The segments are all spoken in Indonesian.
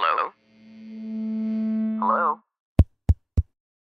Hello? Hello?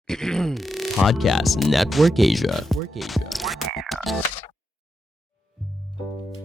Podcast Network Asia.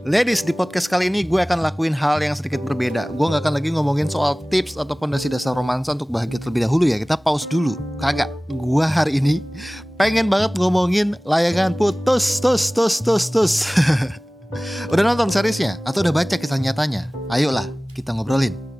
Ladies, di podcast kali ini gue akan lakuin hal yang sedikit berbeda. Gue nggak akan lagi ngomongin soal tips atau pondasi dasar romansa untuk bahagia terlebih dahulu ya. Kita pause dulu. Kagak, gue hari ini pengen banget ngomongin layangan putus, tus, tus, tus, tus. udah nonton seriesnya? Atau udah baca kisah nyatanya? Ayolah, kita ngobrolin.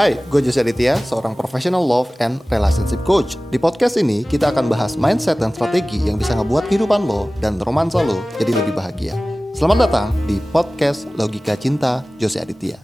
Hai, gue Jose Aditya, seorang professional love and relationship coach. Di podcast ini, kita akan bahas mindset dan strategi yang bisa ngebuat kehidupan lo dan romansa lo jadi lebih bahagia. Selamat datang di podcast Logika Cinta Jose Aditya.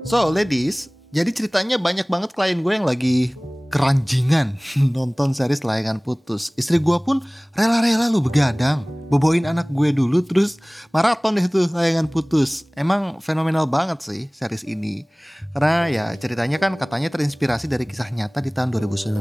So, ladies, jadi ceritanya banyak banget klien gue yang lagi keranjingan nonton series layangan putus. Istri gue pun rela-rela lu begadang. Boboin anak gue dulu terus maraton deh tuh layangan putus. Emang fenomenal banget sih series ini. Karena ya ceritanya kan katanya terinspirasi dari kisah nyata di tahun 2019.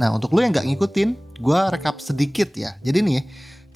Nah untuk lu yang gak ngikutin, gue rekap sedikit ya. Jadi nih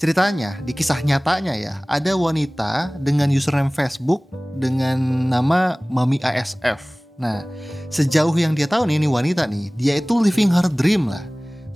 ceritanya di kisah nyatanya ya ada wanita dengan username Facebook dengan nama Mami ASF Nah, sejauh yang dia tahu nih ini wanita nih, dia itu living her dream lah.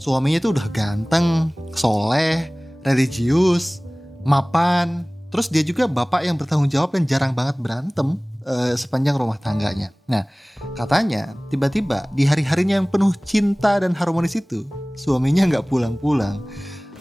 Suaminya itu udah ganteng, soleh, religius, mapan. Terus dia juga bapak yang bertanggung jawab dan jarang banget berantem uh, sepanjang rumah tangganya. Nah, katanya tiba-tiba di hari-harinya yang penuh cinta dan harmonis itu, suaminya nggak pulang-pulang.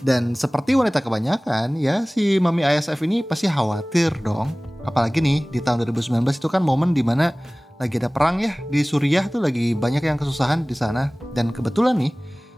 Dan seperti wanita kebanyakan, ya si Mami ISF ini pasti khawatir dong. Apalagi nih di tahun 2019 itu kan momen di mana lagi ada perang ya di Suriah tuh lagi banyak yang kesusahan di sana dan kebetulan nih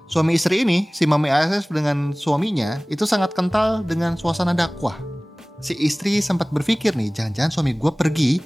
suami istri ini si Mami ASS dengan suaminya itu sangat kental dengan suasana dakwah. Si istri sempat berpikir nih jangan-jangan suami gue pergi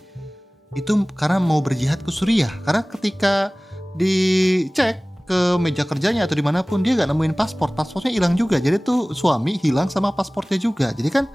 itu karena mau berjihad ke Suriah. Karena ketika dicek ke meja kerjanya atau di mana pun dia gak nemuin paspor. Paspornya hilang juga. Jadi tuh suami hilang sama paspornya juga. Jadi kan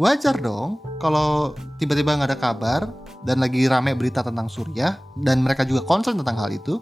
wajar dong kalau tiba-tiba nggak ada kabar dan lagi rame berita tentang Suriah dan mereka juga concern tentang hal itu,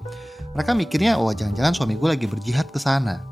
mereka mikirnya oh jangan-jangan suami gue lagi berjihad ke sana.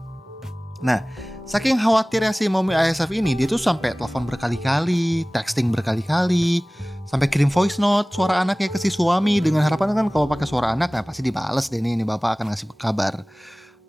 Nah, saking khawatirnya si Momi ISF ini, dia tuh sampai telepon berkali-kali, texting berkali-kali, sampai kirim voice note suara anaknya ke si suami dengan harapan kan kalau pakai suara anak nah pasti dibales deh nih, ini bapak akan ngasih kabar.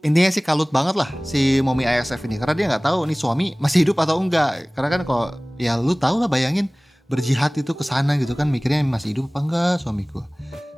Intinya sih kalut banget lah si Momi ISF ini karena dia nggak tahu nih suami masih hidup atau enggak. Karena kan kalau ya lu tahu lah bayangin berjihad itu ke sana gitu kan mikirnya masih hidup apa enggak suamiku.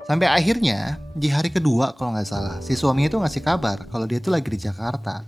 Sampai akhirnya di hari kedua kalau nggak salah si suami itu ngasih kabar kalau dia itu lagi di Jakarta.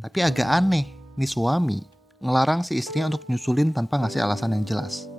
Tapi agak aneh nih suami ngelarang si istrinya untuk nyusulin tanpa ngasih alasan yang jelas.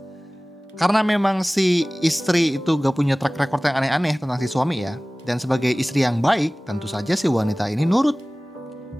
Karena memang si istri itu gak punya track record yang aneh-aneh tentang si suami ya dan sebagai istri yang baik tentu saja si wanita ini nurut.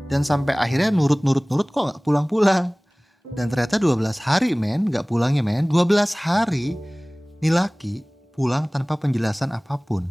Dan sampai akhirnya nurut-nurut-nurut kok nggak pulang-pulang dan ternyata 12 hari men, gak pulangnya men, 12 hari nih laki pulang tanpa penjelasan apa pun.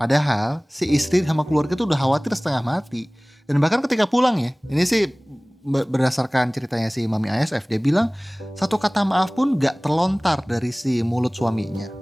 Padahal si istri sama keluarga tuh udah khawatir setengah mati. Dan bahkan ketika pulang ya, ini sih berdasarkan ceritanya si Mami ASF, dia bilang satu kata maaf pun gak terlontar dari si mulut suaminya.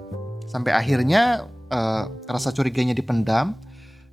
Sampai akhirnya uh, rasa curiganya dipendam.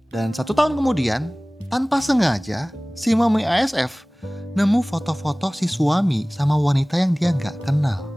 Dan satu tahun kemudian, tanpa sengaja, si Mami ASF nemu foto-foto si suami sama wanita yang dia nggak kenal.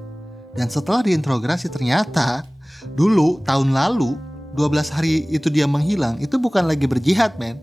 Dan setelah diinterogasi ternyata dulu tahun lalu 12 hari itu dia menghilang itu bukan lagi berjihad men.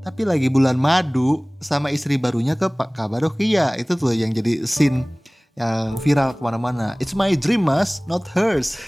Tapi lagi bulan madu sama istri barunya ke Pak Kabadokia itu tuh yang jadi scene yang viral ke mana-mana. It's my dream mas not hers.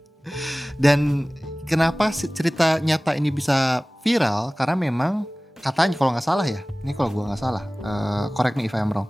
Dan kenapa cerita nyata ini bisa viral? Karena memang katanya kalau nggak salah ya. Ini kalau gue nggak salah. Uh, correct me if I'm wrong.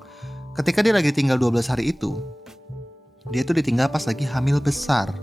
Ketika dia lagi tinggal 12 hari itu dia tuh ditinggal pas lagi hamil besar.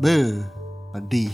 Be pedih.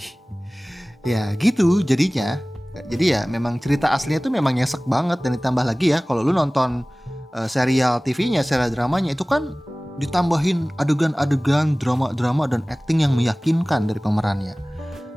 Ya gitu jadinya. Jadi ya memang cerita aslinya tuh memang nyesek banget dan ditambah lagi ya kalau lu nonton uh, serial TV-nya serial dramanya itu kan ditambahin adegan-adegan drama-drama dan acting yang meyakinkan dari pemerannya.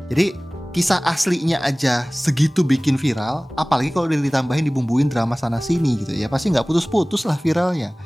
Jadi kisah aslinya aja segitu bikin viral, apalagi kalau ditambahin dibumbuin drama sana sini gitu ya pasti nggak putus-putus lah viralnya.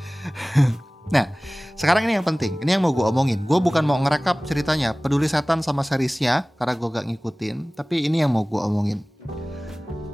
nah, sekarang ini yang penting, ini yang mau gue omongin. Gue bukan mau ngerekap ceritanya, peduli setan sama seriesnya karena gue gak ngikutin, tapi ini yang mau gue omongin.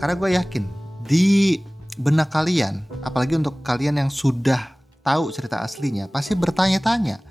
Karena gue yakin di benak kalian, apalagi untuk kalian yang sudah tahu cerita aslinya pasti bertanya-tanya,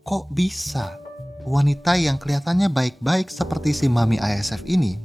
kok bisa wanita yang kelihatannya baik-baik seperti si mami ISF ini,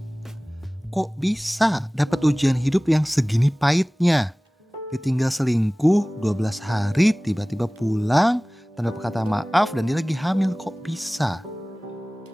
kok bisa dapat ujian hidup yang segini pahitnya? Ditinggal selingkuh 12 hari, tiba-tiba pulang, tanpa kata maaf dan dia lagi hamil, kok bisa?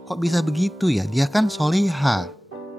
Kok bisa begitu ya? Dia kan soleha.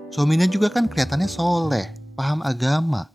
Suaminya juga kan kelihatannya soleh, paham agama.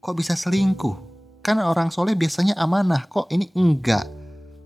Kok bisa selingkuh? Kan orang soleh biasanya amanah, kok ini enggak?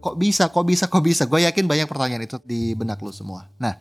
Kok bisa, kok bisa, kok bisa? Gue yakin banyak pertanyaan itu di benak lu semua. Nah,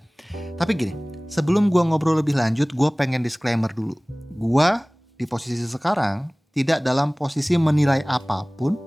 tapi gini, sebelum gue ngobrol lebih lanjut, gue pengen disclaimer dulu. Gue di posisi sekarang tidak dalam posisi menilai apa pun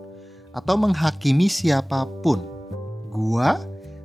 atau menghakimi siapa pun. Gue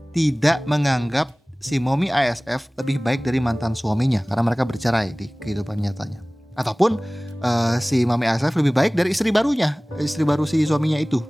tidak menganggap si Momi ISF lebih baik dari mantan suaminya karena mereka bercerai di kehidupan nyatanya. Ataupun uh, si Mami ISF lebih baik dari istri barunya, istri baru si suaminya itu.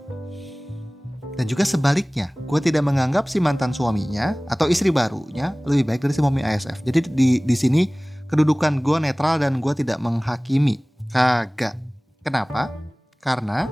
Dan juga sebaliknya, gue tidak menganggap si mantan suaminya atau istri barunya lebih baik dari si Momi ISF. Jadi di di sini kedudukan gue netral dan gue tidak menghakimi. Kagak. Kenapa? Karena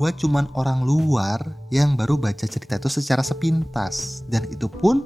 gue cuman orang luar yang baru baca cerita itu secara sepintas. Dan itu pun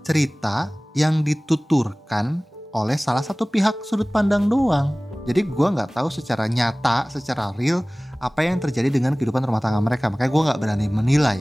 cerita yang dituturkan oleh salah satu pihak sudut pandang doang. Jadi gue nggak tahu secara nyata, secara real apa yang terjadi dengan kehidupan rumah tangga mereka. Makanya gue nggak berani menilai.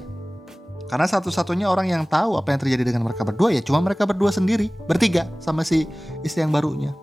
Karena satu-satunya orang yang tahu apa yang terjadi dengan mereka berdua ya cuma mereka berdua sendiri, bertiga sama si istri yang barunya.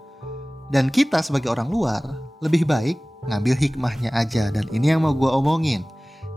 Dan kita sebagai orang luar lebih baik ngambil hikmahnya aja. Dan ini yang mau gue omongin.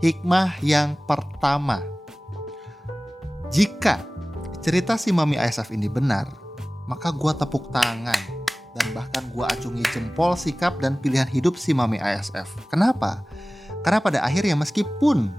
Hikmah yang pertama. Jika cerita si Mami ISF ini benar, maka gue tepuk tangan dan bahkan gue acungi jempol sikap dan pilihan hidup si Mami ISF. Kenapa? Karena pada akhirnya meskipun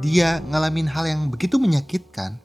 dia ngalamin hal yang begitu menyakitkan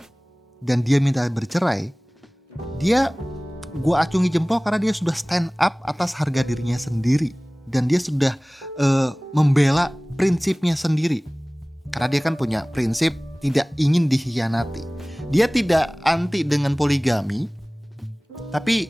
dan dia minta bercerai, dia gue acungi jempol karena dia sudah stand up atas harga dirinya sendiri dan dia sudah uh, membela prinsipnya sendiri. Karena dia kan punya prinsip tidak ingin dikhianati dia tidak anti dengan poligami tapi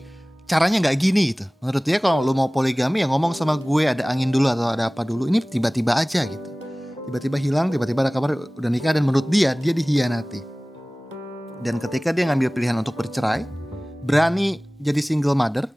caranya nggak gini gitu. Menurut dia kalau lo mau poligami ya ngomong sama gue ada angin dulu atau ada apa dulu. Ini tiba-tiba aja gitu. Tiba-tiba hilang tiba-tiba ada kabar udah nikah dan menurut dia dia dihianati. Dan ketika dia ngambil pilihan untuk bercerai berani jadi single mother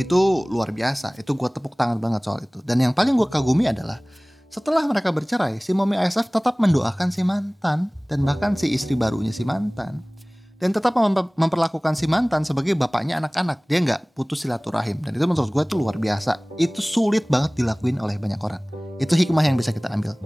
itu luar biasa. Itu gue tepuk tangan banget soal itu. Dan yang paling gue kagumi adalah setelah mereka bercerai, si Momi ISF tetap mendoakan si mantan dan bahkan si istri barunya si mantan. Dan tetap memperlakukan si mantan sebagai bapaknya anak-anak. Dia nggak putus silaturahim. Dan itu menurut gue itu luar biasa. Itu sulit banget dilakuin oleh banyak orang. Itu hikmah yang bisa kita ambil.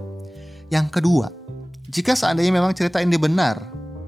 Yang kedua, jika seandainya memang cerita ini benar,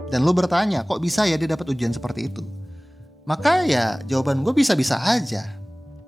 dan lo bertanya, kok bisa ya dia dapat ujian seperti itu? Maka ya jawaban gue bisa-bisa aja.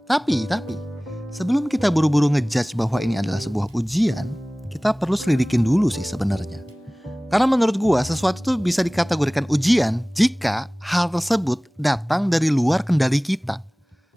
Tapi, tapi, Sebelum kita buru-buru ngejudge bahwa ini adalah sebuah ujian, kita perlu selidikin dulu sih sebenarnya. Karena menurut gua sesuatu itu bisa dikategorikan ujian jika hal tersebut datang dari luar kendali kita.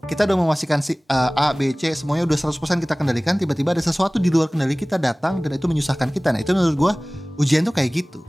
Kita udah memastikan si uh, A, B, C semuanya udah 100% kita kendalikan, tiba-tiba ada sesuatu di luar kendali kita datang dan itu menyusahkan kita. Nah, itu menurut gua ujian tuh kayak gitu.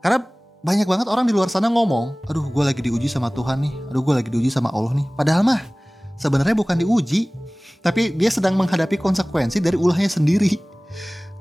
Karena banyak banget orang di luar sana ngomong, aduh gue lagi diuji sama Tuhan nih, aduh gue lagi diuji sama Allah nih. Padahal mah sebenarnya bukan diuji, tapi dia sedang menghadapi konsekuensi dari ulahnya sendiri.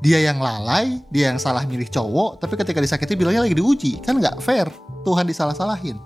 Dia yang lalai, dia yang salah milih cowok, tapi ketika disakiti bilangnya lagi diuji. Kan nggak fair, Tuhan disalah-salahin.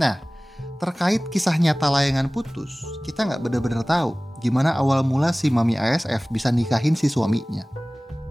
Nah, terkait kisah nyata layangan putus, kita nggak benar-benar tahu gimana awal mula si Mami ASF bisa nikahin si suaminya.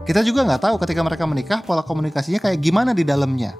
Kita juga nggak tahu ketika mereka menikah pola komunikasinya kayak gimana di dalamnya.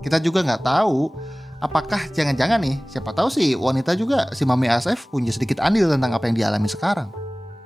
Kita juga nggak tahu apakah jangan-jangan nih siapa tahu sih wanita juga si Mami ASF punya sedikit andil tentang apa yang dialami sekarang.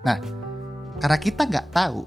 Nah, karena kita nggak tahu,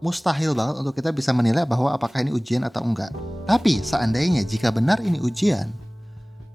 mustahil banget untuk kita bisa menilai bahwa apakah ini ujian atau enggak. Tapi seandainya jika benar ini ujian,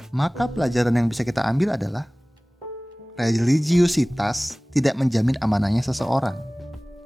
maka pelajaran yang bisa kita ambil adalah religiusitas tidak menjamin amanahnya seseorang.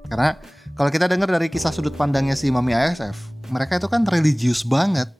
Karena kalau kita dengar dari kisah sudut pandangnya si Mami ASF, mereka itu kan religius banget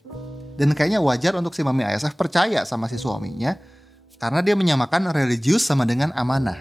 dan kayaknya wajar untuk si Mami ASF percaya sama si suaminya karena dia menyamakan religius sama dengan amanah.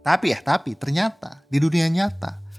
Tapi ya, tapi ternyata di dunia nyata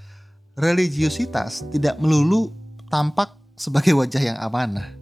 religiusitas tidak melulu tampak sebagai wajah yang amanah.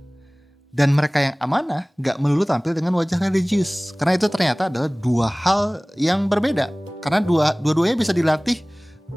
Dan mereka yang amanah gak melulu tampil dengan wajah religius. Karena itu ternyata adalah dua hal yang berbeda. Karena dua dua-duanya bisa dilatih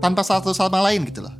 tanpa satu sama lain gitu loh.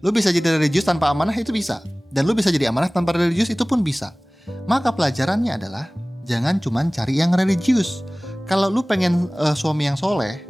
Lu bisa jadi religius tanpa amanah itu bisa. Dan lu bisa jadi amanah tanpa religius itu pun bisa. Maka pelajarannya adalah jangan cuman cari yang religius. Kalau lu pengen uh, suami yang soleh,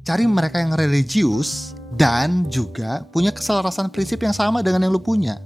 cari mereka yang religius dan juga punya keselarasan prinsip yang sama dengan yang lu punya.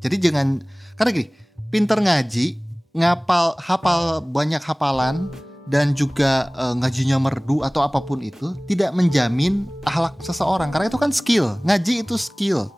Jadi jangan karena gini, pinter ngaji, ngapal hafal banyak hafalan dan juga uh, ngajinya merdu atau apa pun itu tidak menjamin akhlak seseorang karena itu kan skill. Ngaji itu skill.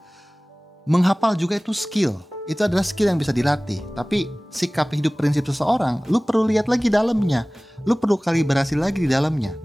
Menghafal juga itu skill. Itu adalah skill yang bisa dilatih. Tapi sikap hidup prinsip seseorang, lu perlu lihat lagi dalamnya. Lu perlu kalibrasi lagi di dalamnya.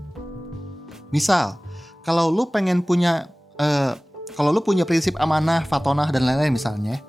Misal, kalau lu pengen punya uh, kalau lu punya prinsip amanah, fatonah dan lain-lain misalnya,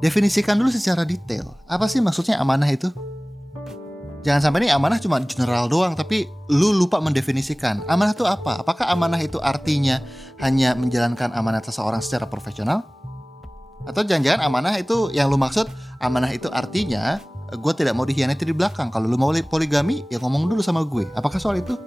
definisikan dulu secara detail. Apa sih maksudnya amanah itu? Jangan sampai ini amanah cuma general doang, tapi lu lupa mendefinisikan. Amanah itu apa? Apakah amanah itu artinya hanya menjalankan amanah seseorang secara profesional? Atau jangan-jangan amanah itu yang lu maksud, amanah itu artinya gue tidak mau dikhianati di belakang. Kalau lu mau poligami, ya ngomong dulu sama gue. Apakah soal itu?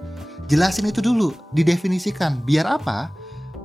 Jelasin itu dulu, didefinisikan. Biar apa?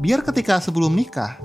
Biar ketika sebelum nikah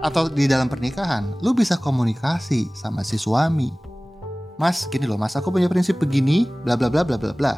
atau di dalam pernikahan, lu bisa komunikasi sama si suami Mas, gini loh, Mas, aku punya prinsip begini, bla bla bla bla bla bla.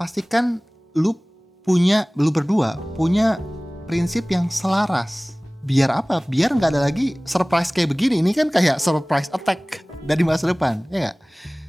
Pastikan lu punya, lu berdua punya prinsip yang selaras. Biar apa? Biar nggak ada lagi surprise kayak begini. Ini kan kayak surprise attack dari masa depan, ya gak?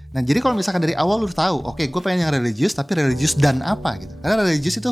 Nah, jadi kalau misalkan dari awal lu tahu, oke, okay, gue pengen yang religius, tapi religius dan apa gitu. Karena religius itu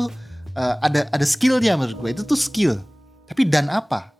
uh, ada ada skillnya menurut gue. Itu tuh skill. Tapi dan apa?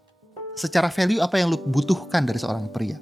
Secara value apa yang lu butuhkan dari seorang pria?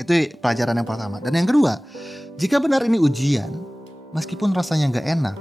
Itu pelajaran yang pertama. Dan yang kedua, jika benar ini ujian, meskipun rasanya nggak enak,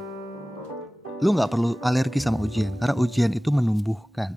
lu nggak perlu alergi sama ujian karena ujian itu menumbuhkan.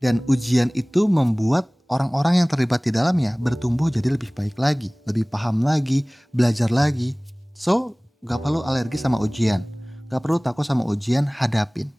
Dan ujian itu membuat orang-orang yang terlibat di dalamnya bertumbuh jadi lebih baik lagi, lebih paham lagi, belajar lagi. So, nggak perlu alergi sama ujian. Gak perlu takut sama ujian, hadapin.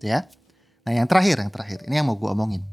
Ya. Nah yang terakhir, yang terakhir. Ini yang mau gue omongin.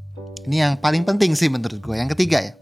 Ini yang paling penting sih menurut gue. Yang ketiga ya.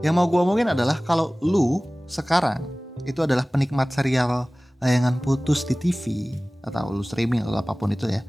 Yang mau gue omongin adalah kalau lu sekarang itu adalah penikmat serial layangan putus di TV atau lu streaming atau apa pun itu ya.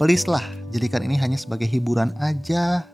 Please lah, jadikan ini hanya sebagai hiburan aja.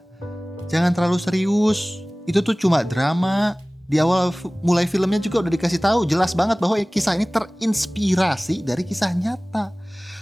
Jangan terlalu serius. Itu tuh cuma drama. Di awal mulai filmnya juga udah dikasih tahu jelas banget bahwa kisah ini terinspirasi dari kisah nyata.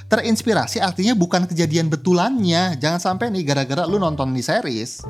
Terinspirasi artinya bukan kejadian betulannya. Jangan sampai nih gara-gara lu nonton di series,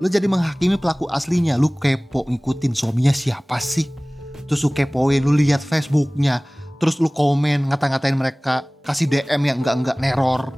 Lu jadi menghakimi pelaku aslinya. Lu kepo ngikutin suaminya siapa sih? Terus lu kepoin, lu lihat Facebooknya. Terus lu komen, ngata-ngatain mereka. Kasih DM yang enggak-enggak neror.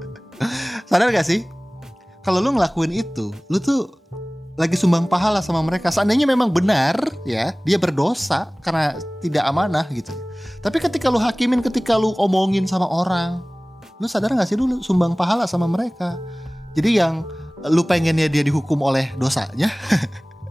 Sadar gak sih? Kalau lu ngelakuin itu, lu tuh lagi sumbang pahala sama mereka. Seandainya memang benar ya, dia berdosa karena tidak amanah gitu. Tapi ketika lu hakimin, ketika lu omongin sama orang, lu sadar gak sih dulu sumbang pahala sama mereka. Jadi yang lu pengennya dia dihukum oleh dosanya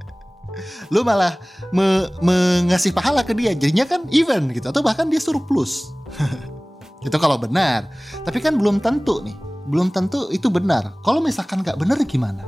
lu malah me mengasih pahala ke dia jadinya kan even gitu atau bahkan dia surplus itu kalau benar tapi kan belum tentu nih belum tentu itu benar kalau misalkan nggak benar gimana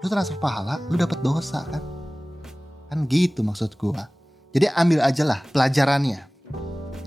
lu transfer pahala lu dapat dosa kan kan gitu maksud gua jadi ambil aja lah pelajarannya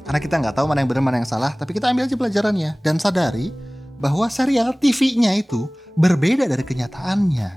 karena kita nggak tahu mana yang benar mana yang salah tapi kita ambil aja pelajarannya dan sadari bahwa serial TV-nya itu berbeda dari kenyataannya.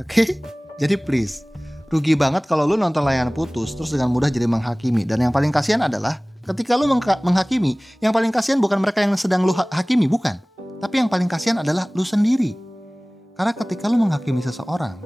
Oke? Okay? Jadi please, rugi banget kalau lu nonton layanan putus terus dengan mudah jadi menghakimi. Dan yang paling kasihan adalah ketika lu menghakimi, yang paling kasihan bukan mereka yang sedang lu hakimi, bukan. Tapi yang paling kasihan adalah lu sendiri. Karena ketika lu menghakimi seseorang,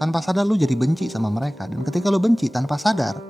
tanpa sadar lu jadi benci sama mereka. Dan ketika lu benci tanpa sadar,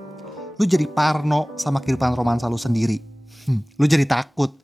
lu jadi parno sama kehidupan romansa lu sendiri. Hmm, lu jadi takut.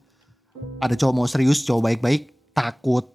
Ada cowok mau serius cowok baik-baik takut.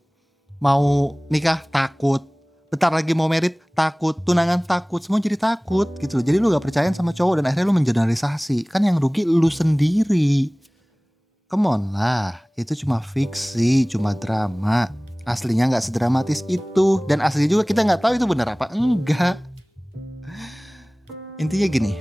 Mau nikah takut. Bentar lagi mau merit takut. Tunangan takut. Semua jadi takut gitu loh. Jadi lu gak percaya sama cowok dan akhirnya lu mengeneralisasi. Kan yang rugi lu sendiri. Come on lah itu cuma fiksi cuma drama aslinya nggak sedramatis itu dan aslinya juga kita nggak tahu itu benar apa enggak intinya gini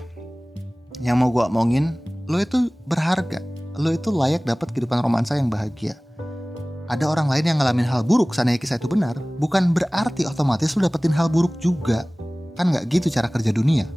yang mau gue omongin lo itu berharga lo itu layak dapat kehidupan romansa yang bahagia. Ada orang lain yang ngalamin hal buruk seandainya kisah itu benar, bukan berarti otomatis lo dapetin hal buruk juga. Kan nggak gitu cara kerja dunia.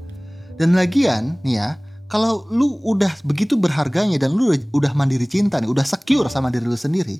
Dan lagian, nih ya, kalau lu udah begitu berharganya dan lu udah mandiri cinta nih, udah secure sama diri lu sendiri,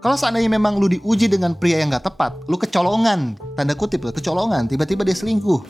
Kalau seandainya memang lu diuji dengan pria yang gak tepat, lu kecolongan, tanda kutip lu, kecolongan, tiba-tiba dia selingkuh.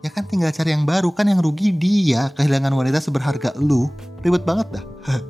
Ya kan tinggal cari yang baru, kan yang rugi dia, kehilangan wanita seberharga lu. Ribet banget dah.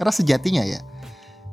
Karena sejatinya ya,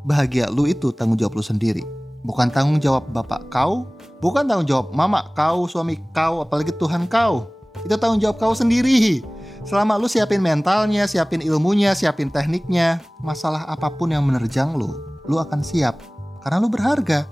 bahagia lu itu tanggung jawab lu sendiri. Bukan tanggung jawab bapak kau, bukan tanggung jawab mama kau, suami kau, apalagi Tuhan kau. Itu tanggung jawab kau sendiri. Selama lu siapin mentalnya, siapin ilmunya, siapin tekniknya, masalah apa pun yang menerjang lu, lu akan siap karena lu berharga.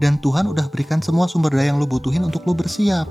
Dan Tuhan udah berikan semua sumber daya yang lu butuhin untuk lu bersiap.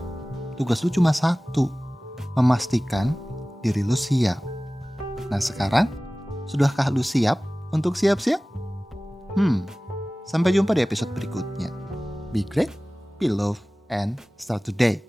Tugas lu cuma satu, memastikan diri lu siap. Nah sekarang, sudahkah lu siap untuk siap-siap? Hmm, sampai jumpa di episode berikutnya. Be great, be love, and start today.